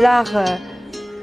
L'art euh,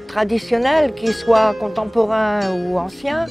traditionnel, qu'il soit contemporain ou ancien,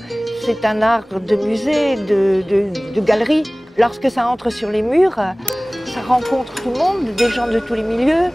c'est un art de musée, de, galerie. Lorsque ça entre sur les murs, ça rencontre tout le monde, des gens de tous les milieux,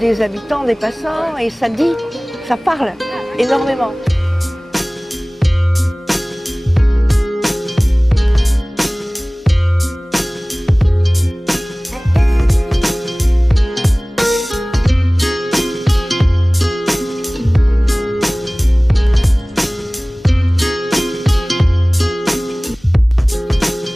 des habitants, des passants, et ça dit, ça parle énormément.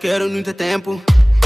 Quero muito tempo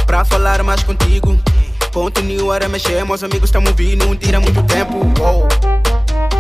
pra falar mais contigo. Continuar a mexer, meus amigos estão vindo, não tira muito tempo. Oh.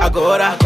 Agora,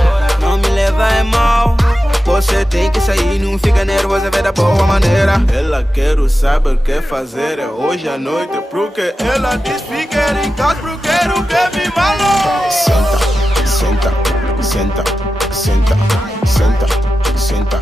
não me leva é mal. Você tem que sair, não fica nervosa, vê da boa maneira. Ela quer saber o que fazer é hoje à noite, porque ela diz ficar em casa, porque quero que me malo. Senta, senta, senta, senta, senta, senta,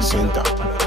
senta, senta,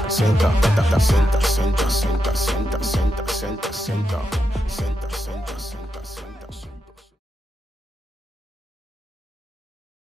senta, senta, senta, senta, senta, senta, senta, senta, senta, senta.